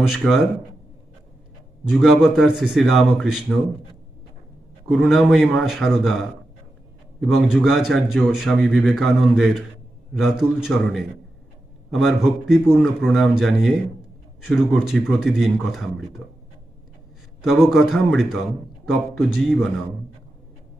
নমস্কার। যুগাবতার শ্রী শ্রী রামকৃষ্ণ করুণাময়ী মা শারদা এবং যুগাচার্য স্বামী বিবেকানন্দের রাতুল চরণে আমার ভক্তিপূর্ণ প্রণাম জানিয়ে শুরু করছি প্রতিদিন কথামৃত। তব কথামৃতম তপ্ত জীবনম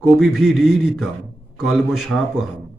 কবিভিরীড়িতম কলমশাপহম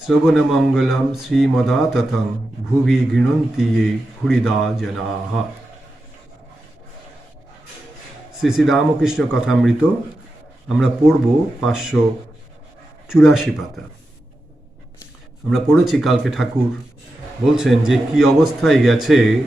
শ্রবণমঙ্গলম শ্রীমদাততং ভুবি গৃণন্তি ये ভুরিদা জনাহ। শ্রী শ্রী রামকৃষ্ণ কথামৃত, আমরা পড়ব পাঁচশো চুরাশি পাতা। আমরা পড়েছি কালকে ঠাকুর বলছেন যে, কি অবস্থায় গেছে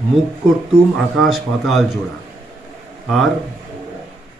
মুখ করতুম আকাশ পাতাল জোড়া? আর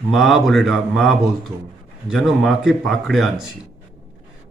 মা বলে মা বলতুম যেন মাকে পাকড়ে আনছি।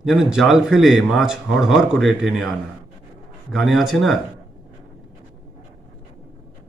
যেন জাল ফেলে মাছ হড়হড় করে টেনে আনা। গানে আছে না?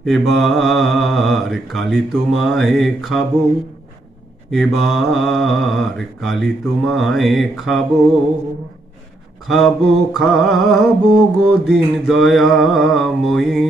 এবার কালি তোমায় খাব, এবার কালি তোমায় খাব খাব খাব গো দিন দয়াময়ী।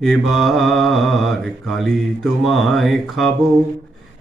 এবার কালি তোমায় খাব,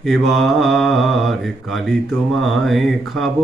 এবার কালি তোমায় খাব।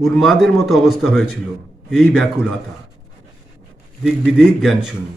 উন্মাদের মতো অবস্থা হয়েছিল। এই ব্যাকুলতা। দিক বিদিক জ্ঞান শূন্য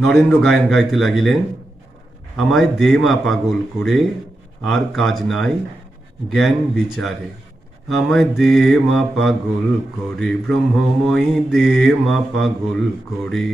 নরেন্দ্র গায়ন গাইতে লাগিলেন, আমায় দে মা পাগল করে, আর কাজ নাই জ্ঞান বিচারে। আমায় দে মা পাগল করে, ব্রহ্মময়ী দে মা পাগল করে।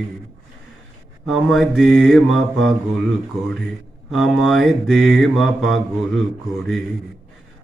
আমায় দে মা পাগল করে, আমায় দে মা পাগল করে।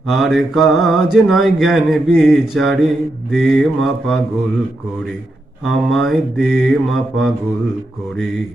আর কাজ নাই জ্ঞান বিচারে, দে মা পাগল করে, আমায় দে মা পাগল করে।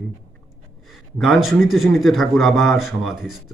গান শুনিতে শুনিতে ঠাকুর আবার সমাধিস্থ।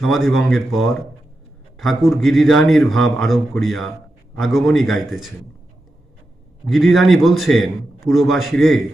সমাধিভঙ্গের পর ঠাকুর গিরিরানীর ভাব আরোপ করিয়া আগমনী গাইতেছেন। গিরিরানী বলছেন, পুরবাসী রে,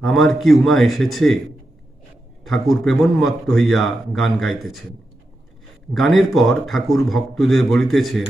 আমার কি উমা এসেছে? ঠাকুর প্রেমন্মত্ত হইয়া গান গাইতেছেন। গানের পর ঠাকুর ভক্তদের বলিতেছেন,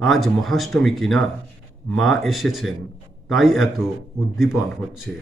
আজ মহাষ্টমী কিনা, মা এসেছেন, তাই এত উদ্দীপন হচ্ছে।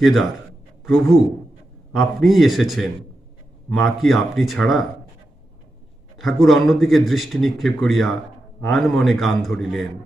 কেদার, প্রভু, আপনিই এসেছেন, মা কি আপনি ছাড়া? ঠাকুর অন্যদিকে দৃষ্টি নিক্ষেপ করিয়া আন মনে গান ধরিলেন,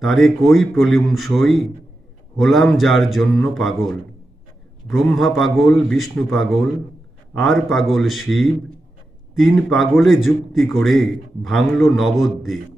তারে কই প্রলিম সই? হলাম যার জন্য পাগল। ব্রহ্মা পাগল, বিষ্ণু পাগল, আর পাগল শিব তিন পাগলে যুক্তি করে ভাঙল নবদ্বীপ।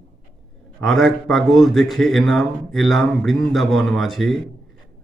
আর এক পাগল দেখে এনাম, এলাম বৃন্দাবন মাঝে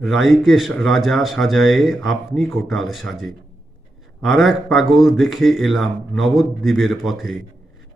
রাইকে রাজা সাজায়ে আপনি কোটাল সাজে। আর এক পাগল দেখে এলাম নবদ্বীপের পথে,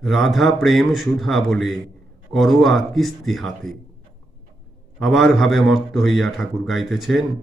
রাধা প্রেম সুধা বলে করোয়া কিস্তি হাতে। আবার ভাবে মত্ত হইয়া ঠাকুর গাইতেছেন,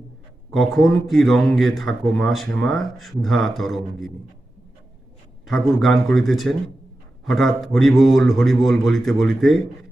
কখন কি রঙ্গে থাকো মা শ্যামা সুধা তরঙ্গিনী। ঠাকুর গান করিতেছেন। হঠাৎ হরিবোল হরিবোল বলিতে বলিতে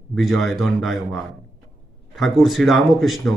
বিজয় দণ্ডায়মান। ঠাকুর শ্রীরামকৃষ্ণ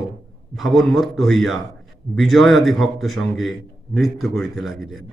ভাবন্মত্ত হইয়া বিজয় আদি ভক্ত সঙ্গে নৃত্য করিতে লাগিলেন।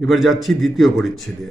এবার যাচ্ছি দ্বিতীয় পরিচ্ছেদে।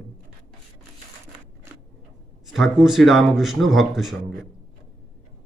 ঠাকুর শ্রীরামকৃষ্ণ ভক্ত সঙ্গে।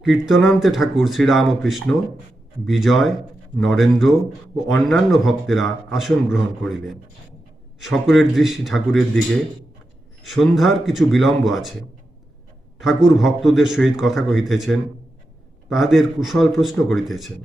কীর্তনান্তে ঠাকুর শ্রীরামকৃষ্ণ, বিজয়, নরেন্দ্র ও অন্যান্য ভক্তেরা আসন গ্রহণ করিলেন। সকলের দৃষ্টি ঠাকুরের দিকে। সন্ধ্যার কিছু বিলম্ব আছে। ঠাকুর ভক্তদের সহিত কথা কহিতেছেন, তাহাদের কুশল প্রশ্ন করিতেছেন।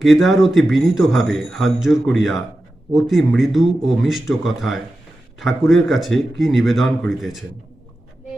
কেদার অতি বিনীতভাবে হাতজোর করিয়া অতি মৃদু ও মিষ্ট কথায় ঠাকুরের কাছে কি নিবেদন করিতেছেন?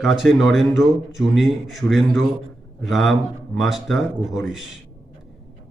কাছে নরেন্দ্র, চুনি, সুরেন্দ্র, রাম, মাস্টার ও হরিশ।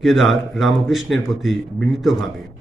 কেদার রামকৃষ্ণের প্রতি বিনীতভাবে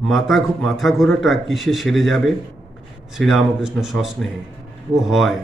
মাথা মাথা ঘোরাটা কিসে সেরে যাবে? শ্রীরামকৃষ্ণ সস্নেহে, ও হয়,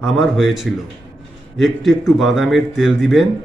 আমার হয়েছিল। একটু একটু বাদামের তেল দিবেন,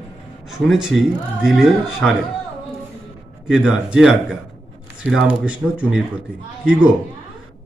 শুনেছি দিলে সারে। কেদার, যে আজ্ঞা? শ্রীরামকৃষ্ণ চুনির প্রতি। কি গো,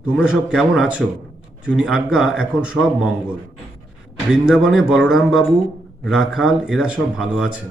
তোমরা সব কেমন আছো? চুনি আজ্ঞা, এখন সব মঙ্গল। বৃন্দাবনে বলরাম বাবু রাখাল, এরা সব ভালো আছেন।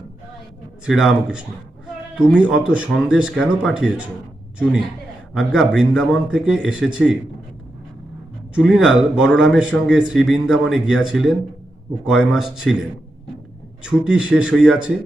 শ্রীরামকৃষ্ণ, তুমি অত সন্দেশ কেন পাঠিয়েছ? চুনি। আজ্ঞা, বৃন্দাবন থেকে এসেছি। চুলিনাল বলরামের সঙ্গে শ্রী বৃন্দাবনে গিয়াছিলেন ও কয় মাস ছিলেন। ছুটি শেষ হইয়াছে,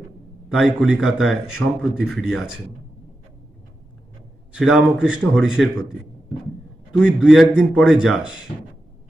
তাই কলিকাতায় সম্প্রতি ফিরিয়াছেন। শ্রীরামকৃষ্ণ হরিশের প্রতি, তুই দুই একদিন পরে যাস,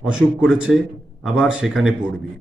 অসুখ করেছে, আবার সেখানে পড়বি।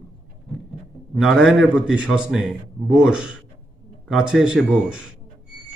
নারায়ণের প্রতি সস্নে বোস, কাছে এসে বোস,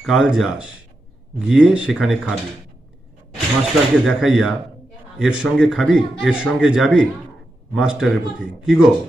কাল যাস। গিয়ে সেখানে খাবি। মাস্টারকে দেখাইয়া, এর সঙ্গে খাবি? এর সঙ্গে যাবি? মাস্টারের প্রতি। কি গো?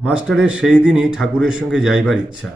মাস্টারের সেই দিনই ঠাকুরের সঙ্গে যাইবার ইচ্ছা।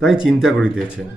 তাই চিন্তা করিতেছেন।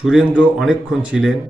সুরেন্দ্র অনেকক্ষণ ছিলেন,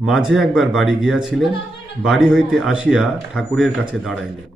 মাঝে একবার বাড়ি গিয়াছিলেন, বাড়ি হইতে আসিয়া ঠাকুরের কাছে দাঁড়াইলেন।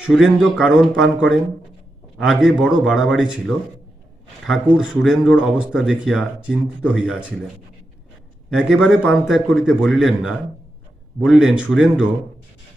সুরেন্দ্র কারণ পান করেন। আগে বড় বাড়াবাড়ি ছিল। ঠাকুর সুরেন্দ্রর অবস্থা দেখিয়া চিন্তিত হইয়াছিলেন। একেবারে পান ত্যাগ করিতে বলিলেন না। বললেন, সুরেন্দ্র,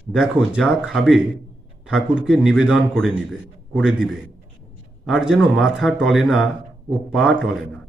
দেখো, যা খাবে, ঠাকুরকে নিবেদন করে নিবে, করে দিবে। আর যেন মাথা টলে না ও পা টলে না।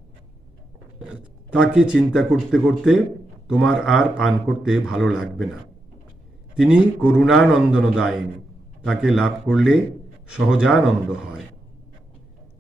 তাকে চিন্তা করতে করতে তোমার আর পান করতে ভালো লাগবে না। তিনি করুণানন্দন দায়িনী, তাকে লাভ করলে সহজানন্দ হয়।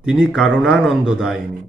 তিনি কারণানন্দ দায়িনী,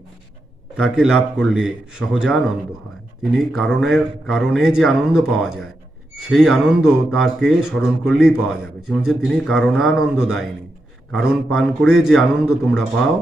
তাকে লাভ করলে সহজানন্দ হয়। তিনি কারণের, কারণে যে আনন্দ পাওয়া যায়, সেই আনন্দ তাকে স্মরণ করলেই পাওয়া যাবে। তিনি বলছেন, তিনি কারণানন্দ দায়িনী। কারণ পান করে যে আনন্দ তোমরা পাও,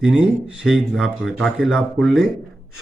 তিনি সেই লাভ করে, তাকে লাভ করলে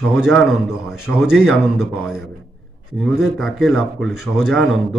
সহজানন্দ হয়, সহজেই আনন্দ পাওয়া যাবে। তিনি বলছেন, তাকে লাভ করলে সহজানন্দ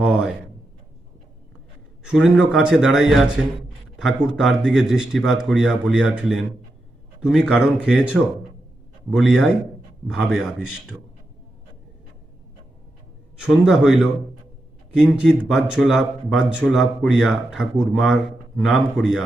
হয়। সুরেন্দ্র কাছে দাঁড়াইয়া আছেন। ঠাকুর তার দিকে দৃষ্টিপাত করিয়া বলিয়া উঠিলেন, তুমি কারণ খেয়েছ? বলিয়াই ভাবে আবিষ্ট। সন্ধ্যা হইল কিঞ্চিত বাহ্য লাভ বাহ্য লাভ করিয়া ঠাকুর মার নাম করিয়া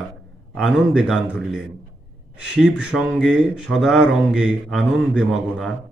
আনন্দে গান ধরিলেন। শিব সঙ্গে সদা রঙ্গে আনন্দে মগনা,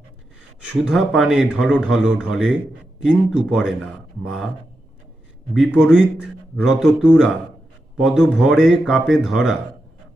সুধা পানে ঢল ঢল ঢলে কিন্তু পড়ে না মা। বিপরীত রততুরা, পদভরে কাপে ধরা,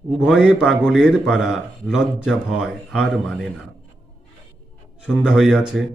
উভয়ে পাগলের পাড়া লজ্জা ভয় আর মানে না। সন্ধ্যা হইয়াছে।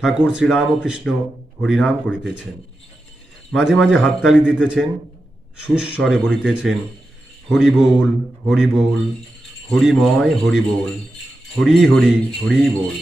ঠাকুর শ্রীরামকৃষ্ণ হরিনাম করিতেছেন। মাঝে মাঝে হাততালি দিতেছেন, সুস্বরে বলিতেছেন, হরি বল হরি বল, হরিময় হরি বল, হরি হরি হরি বল।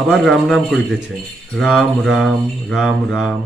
আবার রাম নাম করিতেছেন, রাম রাম রাম রাম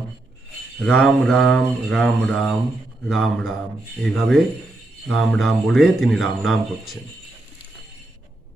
রাম রাম রাম রাম রাম রাম। এইভাবে রাম রাম বলে তিনি রাম নাম করছেন।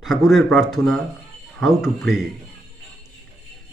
ঠাকুরের প্রার্থনা হাউ টু প্রে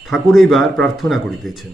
ঠাকুর এইবার প্রার্থনা করিতেছেন,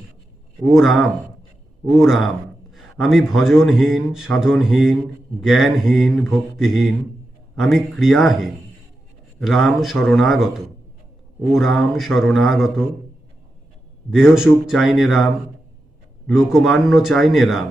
ও রাম ও রাম, আমি ভজনহীন, সাধনহীন, জ্ঞানহীন, ভক্তিহীন, আমি ক্রিয়াহীন, রাম শরণাগত, ও রাম শরণাগত, দেহসুখ চাইনে রাম, লোকমান্য চাইনে রাম,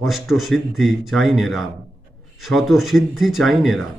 অষ্টসিদ্ধি চাইনে রাম শত সিদ্ধি চাইনে রাম,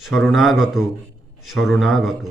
শরণাগত শরণাগত।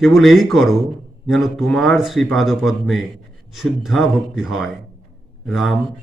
কেবল এই করো যেন তোমার শ্রীপাদপদ্মে শুদ্ধা ভক্তি হয়। রাম,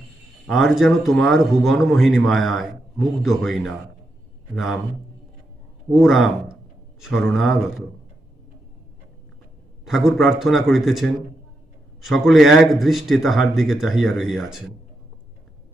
আর যেন তোমার ভুবন মোহিনী মায়ায় মুগ্ধ হই না। রাম, ও রাম, শরণাগত। ঠাকুর প্রার্থনা করিতেছেন, সকলে এক দৃষ্টে তাহার দিকে চাহিয়া রহিয়াছেন।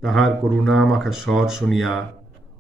তাহার করুণা মাখা স্বর শুনিয়া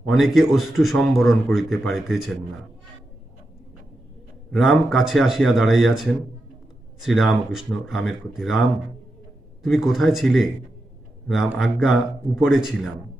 অনেকে অশ্রু সম্বরণ করিতে পারিতেছেন না। রাম কাছে আসিয়া দাঁড়াইয়াছেন শ্রীরামকৃষ্ণ রামের প্রতি, রাম, তুমি কোথায় ছিলে? রাম, আজ্ঞা, উপরে ছিলাম।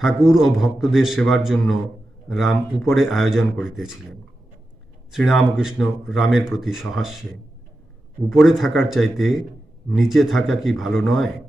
ঠাকুর ও ভক্তদের সেবার জন্য রাম উপরে আয়োজন করিতেছিলেন। শ্রীরামকৃষ্ণ রামের প্রতি সহাস্যে, উপরে থাকার চাইতে নিচে থাকা কি ভালো নয়?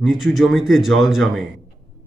নিচু জমিতে জল জমে,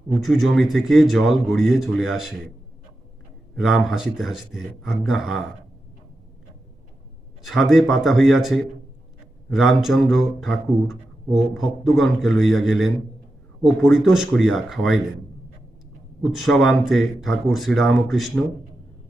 উঁচু জমি থেকে জল গড়িয়ে চলে আসে। রাম হাসিতে হাসিতে, আজ্ঞা হা ছাদে পাতা হইয়াছে। রামচন্দ্র ঠাকুর ও ভক্তগণকে লইয়া গেলেন ও পরিতোষ করিয়া খাওয়াইলেন। উৎসব উৎসবান্তে ঠাকুর শ্রীরামকৃষ্ণ,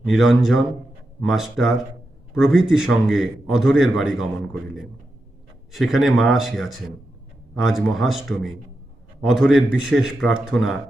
নিরঞ্জন, মাস্টার প্রভৃতি সঙ্গে অধরের বাড়ি গমন করিলেন। সেখানে মা আসিয়াছেন। আজ মহাষ্টমী। অধরের বিশেষ প্রার্থনা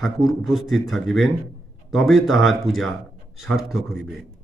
ঠাকুর উপস্থিত থাকিবেন, তবে তাহার পূজা সার্থক হইবে।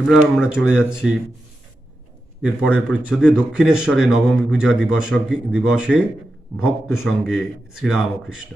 এবার আমরা চলে যাচ্ছি এরপরের পরিচ্ছদে দক্ষিণেশ্বরে নবমী পূজা দিবস দিবসে ভক্ত সঙ্গে শ্রীরামকৃষ্ণ।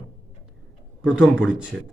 প্রথম পরিচ্ছেদ।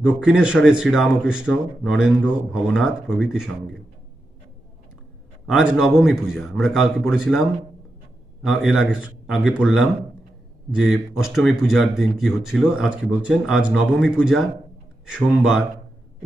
দক্ষিণেশ্বরে শ্রীরামকৃষ্ণ, নরেন্দ্র, ভবনাথ প্রভৃতি সঙ্গে। আজ নবমী পূজা। আমরা কালকে পড়েছিলাম এর আগে আগে পড়লাম যে অষ্টমী পূজার দিন কি হচ্ছিল। আজকে বলছেন? আজ নবমী পূজা, সোমবার,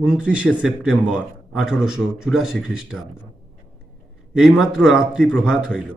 উনত্রিশে সেপ্টেম্বর আঠারোশো চুরাশি খ্রিস্টাব্দ। এইমাত্র রাত্রি প্রভাত হইল।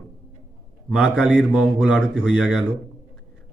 মা কালীর মঙ্গল আরতি হইয়া গেল।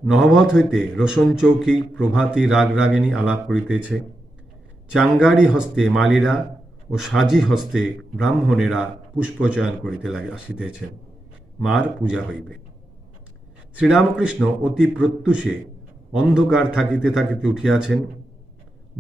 নহবত হইতে রোশন চৌকি প্রভাতী রাগ রাগিনী আলাপ করিতেছে। চাঙ্গারি হস্তে মালিরা ও সাজি হস্তে ব্রাহ্মণেরা পুষ্পচয়ন করিতে লাগে আসিতেছেন। মার পূজা হইবে। শ্রীরামকৃষ্ণ অতি প্রত্যুষে অন্ধকার থাকিতে থাকিতে উঠিয়াছেন।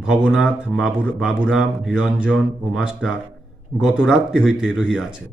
ভবনাথ, বাবুর, বাবুরাম, নিরঞ্জন ও মাস্টার গতরাত্রি হইতে রহিয়াছেন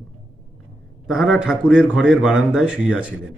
তাহারা ঠাকুরের ঘরের বারান্দায় শুইয়াছিলেন।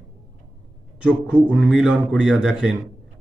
চক্ষু উন্মীলন করিয়া দেখেন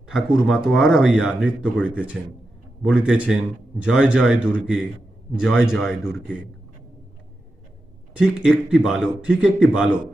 ঠাকুর মাতোয়ারা হইয়া নৃত্য করিতেছেন, বলিতেছেন, জয় জয় দুর্গে, জয় জয় দুর্গে। ঠিক একটি বালক, ঠিক একটি বালক।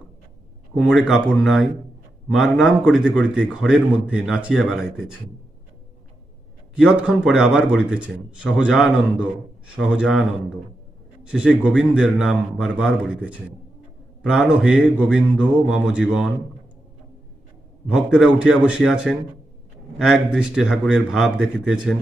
কোমরে কাপড় নাই মার নাম করিতে করিতে ঘরের মধ্যে নাচিয়া বেড়াইতেছেন। কিয়ৎক্ষণ পরে আবার বলিতেছেন, সহজানন্দ সহজানন্দ। শেষে গোবিন্দের নাম বারবার বলিতেছেন, প্রাণ হে গোবিন্দ, মম জীবন। ভক্তেরা উঠিয়া বসিয়াছেন এক দৃষ্টে ঠাকুরের ভাব দেখিতেছেন,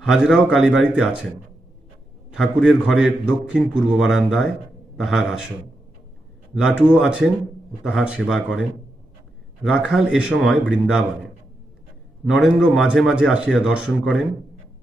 হাজরাও কালীবাড়িতে আছেন। ঠাকুরের ঘরের দক্ষিণ পূর্ব বারান্দায় তাহার আসন। লাটুও আছেন তাহার সেবা করেন। রাখাল এ সময় বৃন্দাবনে। নরেন্দ্র মাঝে মাঝে আসিয়া দর্শন করেন,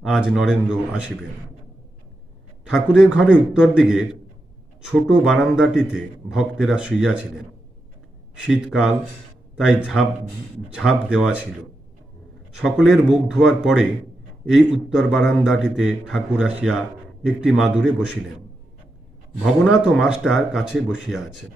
আজ নরেন্দ্র আসিবেন। ঠাকুরের ঘরে উত্তর দিকের ছোট বারান্দাটিতে ভক্তেরা শুইয়াছিলেন। শীতকাল, তাই ঝাঁপ ঝাঁপ দেওয়া ছিল। সকলের মুখ ধোয়ার পরে এই উত্তর বারান্দাটিতে ঠাকুর আসিয়া একটি মাদুরে বসিলেন। ভবনাথ ও মাস্টার কাছে বসিয়া আছেন।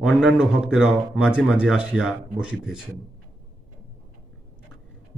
অন্যান্য ভক্তেরাও মাঝে মাঝে আসিয়া বসিতেছেন।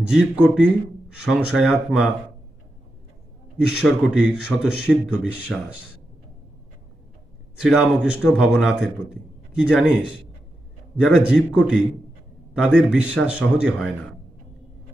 জীবকোটি সংশয়াত্মা ঈশ্বরকোটির স্বতঃসিদ্ধ বিশ্বাস। শ্রীরামকৃষ্ণ ভবনাথের প্রতি। কি জানিস? যারা জীবকোটি, তাদের বিশ্বাস সহজে হয় না।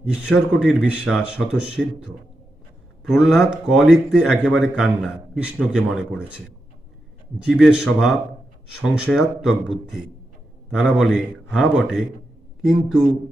ঈশ্বরকোটির বিশ্বাস স্বতঃসিদ্ধ। প্রহ্লাদ ক লিখতে একেবারে কান্না, কৃষ্ণকে মনে পড়েছে। জীবের স্বভাব সংশয়াত্মক বুদ্ধি। তারা বলে হা বটে, কিন্তু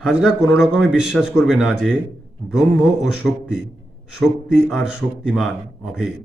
হাজরা কোনো রকমে বিশ্বাস করবে না যে ব্রহ্ম ও শক্তি শক্তি আর শক্তিমান অভেদ।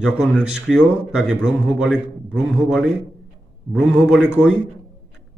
যখন নিষ্ক্রিয় তাকে ব্রহ্ম বলে ব্রহ্ম বলে ব্রহ্ম বলে কই?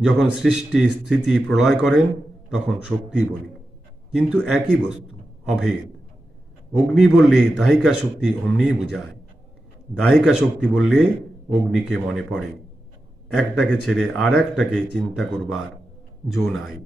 যখন সৃষ্টি, স্থিতি প্রলয় করেন, তখন শক্তি বলি। কিন্তু একই বস্তু, অভেদ। অগ্নি বললে দাহিকা শক্তি অমনিই বোঝায়। দাহিকা শক্তি বললে অগ্নিকে মনে পড়ে। একটাকে ছেড়ে আর একটাকে চিন্তা করবার জো নাই।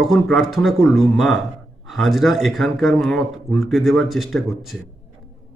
তখন প্রার্থনা করলুম মা, হাজরা এখানকার মত উল্টে দেওয়ার চেষ্টা করছে।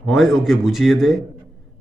হয় ওকে বুঝিয়ে দে,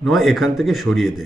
নয় এখান থেকে সরিয়ে দে।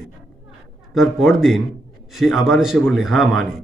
তার পরদিন সে আবার এসে বললে হ্যাঁ মানি।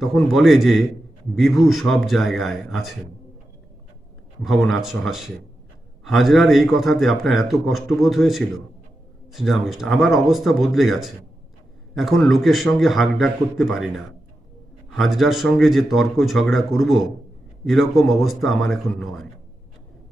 তখন বলে যে, বিভু সব জায়গায় আছেন। ভবনাথ সহাস্যে, হাজরার এই কথাতে আপনার এত কষ্টবোধ হয়েছিল? শ্রীরামকৃষ্ণ, আমার অবস্থা বদলে গেছে। এখন লোকের সঙ্গে হাকডাক করতে পারি না। হাজরার সঙ্গে যে তর্ক ঝগড়া করব, এরকম অবস্থা আমার এখন নয়।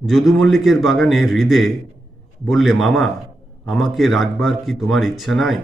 যদু মল্লিকের বাগানে হৃদে বললে, মামা, আমাকে রাখবার কি তোমার ইচ্ছা নাই?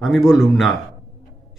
আমি বললুম, না,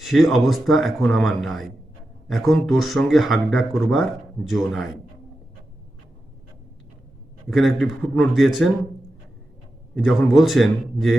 সে অবস্থা এখন আমার নাই। এখন তোর সঙ্গে হাকডাক করবার জো নাই। এখানে একটি ফুটনোট দিয়েছেন যখন বলছেন যে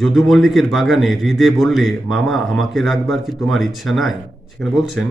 যদু মল্লিকের বাগানে হৃদে বললে, মামা, আমাকে রাখবার কি তোমার ইচ্ছা নাই? সেখানে বলছেন,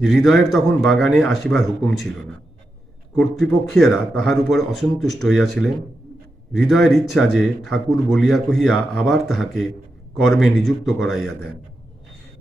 হৃদয়ের তখন বাগানে আসিবার হুকুম ছিল না। কর্তৃপক্ষীয়রা তাহার উপরে অসন্তুষ্ট হইয়াছিলেন। হৃদয়ের ইচ্ছা যে ঠাকুর বলিয়া কহিয়া আবার তাহাকে কর্মে নিযুক্ত করাইয়া দেন।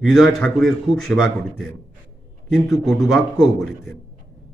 হৃদয় ঠাকুরের খুব সেবা করিতেন, কিন্তু কটুবাক্যও বলিতেন।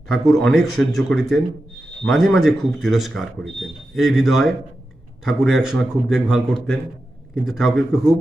ঠাকুর অনেক সহ্য করিতেন, মাঝে মাঝে খুব তিরস্কার করিতেন। এই হৃদয় ঠাকুরের একসময় খুব দেখভাল করতেন। কিন্তু ঠাকুরকে খুব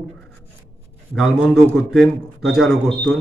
গালমন্দও করতেন, অত্যাচারও করতেন।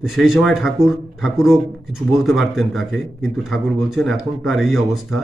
তো সেই সময় ঠাকুর, ঠাকুরও কিছু বলতে পারতেন তাকে, কিন্তু ঠাকুর বলছেন, এখন তার এই অবস্থা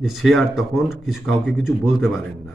যে সে আর তখন কিছু, কাউকে কিছু বলতে পারেন না।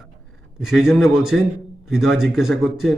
তো সেই জন্য বলছেন, হৃদয় জিজ্ঞাসা করছেন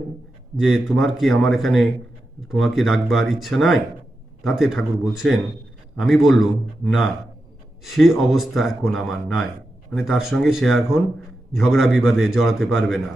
যে, তোমার কি আমার এখানে, তোমার কি রাখবার ইচ্ছা নাই? তাতে ঠাকুর বলছেন, আমি বললুম, না, সে অবস্থা এখন আমার নাই। মানে তার সঙ্গে সে এখন ঝগড়া বিবাদে জড়াতে পারবে না।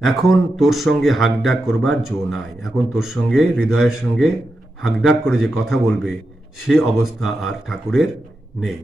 এখন তোর সঙ্গে হাকডাক করবার জো নাই। এখন তোর সঙ্গে, হৃদয়ের সঙ্গে হাকডাক করে যে কথা বলবে, সে অবস্থা আর ঠাকুরের নেই।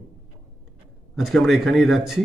আজকে আমরা এখানেই রাখছি।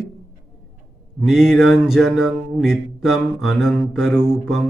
নিরঞ্জনং নিত্যম অনন্তরূপম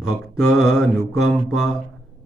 ভক্তানুকম্পা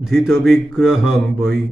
ধৃত বিগ্রহং বৈ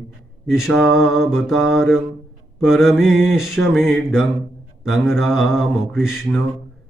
ঈশাবতারং পরমেশ্বমেডং তং রামকৃষ্ণ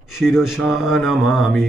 শিরসা নমামি